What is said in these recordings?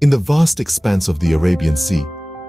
In the vast expanse of the Arabian Sea,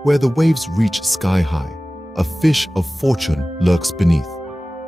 where the waves reach sky high, a fish of fortune lurks beneath.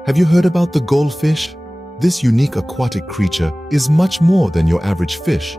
Have you heard about the ghol fish? This unique aquatic creature is much more than your average fish.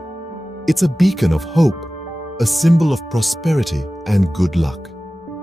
It's a beacon of hope, a symbol of prosperity and good luck.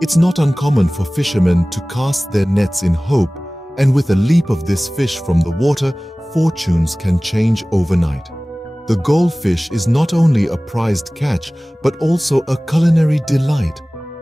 It's not uncommon for fishermen to cast their nets in hope, and with a leap of this fish from the water, fortunes can change overnight. The ghol fish is not only a prized catch, but also a culinary delight.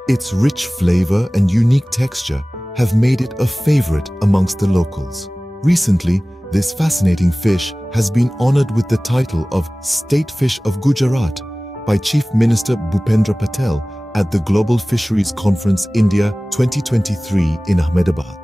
Its rich flavor and unique texture have made it a favorite amongst the locals. Recently, this fascinating fish has been honored with the title of State Fish of Gujarat by Chief Minister Bhupendra Patel at the Global Fisheries Conference India 2023 in Ahmedabad.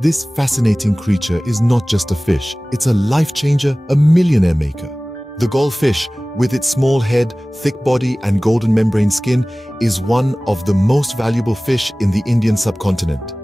This fascinating creature is not just a fish, it's a life changer, a millionaire maker. The ghol fish, with its small head, thick body and golden membrane skin, is one of the most valuable fish in the Indian subcontinent.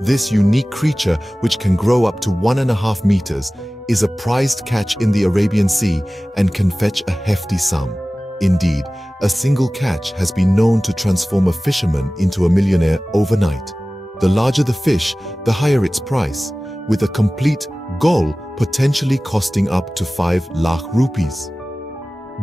This unique creature, which can grow up to one and a half meters, is a prized catch in the Arabian Sea and can fetch a hefty sum. Indeed, a single catch has been known to transform a fisherman into a millionaire overnight. The larger the fish, the higher its price, with a complete ghol potentially costing up to 5 lakh rupees.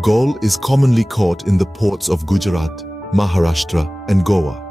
Ghol is commonly caught in the ports of Gujarat, Maharashtra and Goa.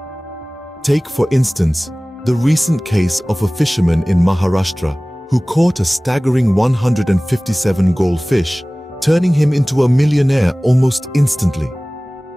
Take, for instance, the recent case of a fisherman in Maharashtra who caught a staggering 157 ghol fish turning him into a millionaire almost instantly.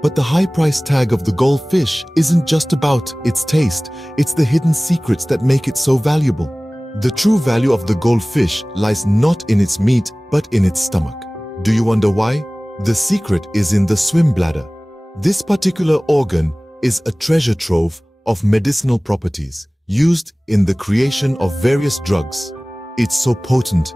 But the high price tag of the ghol fish isn't just about its taste, it's the hidden secrets that make it so valuable. The true value of the ghol fish lies not in its meat, but in its stomach. Do you wonder why? The secret is in the swim bladder. This particular organ is a treasure trove of medicinal properties used in the creation of various drugs. It's so potent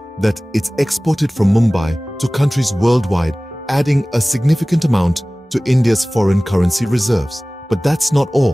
that it's exported from Mumbai to countries worldwide, adding a significant amount to India's foreign currency reserves. But that's not all.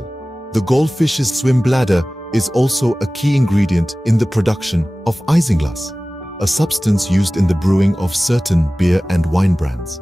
The ghol fish's swim bladder is also a key ingredient in the production of isinglass, a substance used in the brewing of certain beer and wine brands.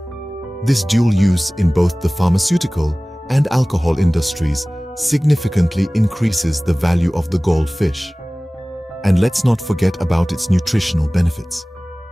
This dual use in both the pharmaceutical and alcohol industries significantly increases the value of the ghol fish. And let's not forget about its nutritional benefits.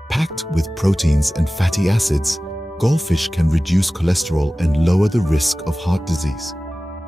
Packed with proteins and fatty acids, ghol fish can reduce cholesterol and lower the risk of heart disease.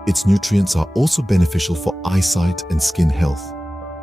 Its nutrients are also beneficial for eyesight and skin health.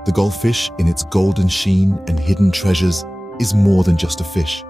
The ghol fish, in its golden sheen and hidden treasures, is more than just a fish.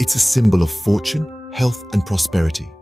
It's a symbol of fortune, health and prosperity.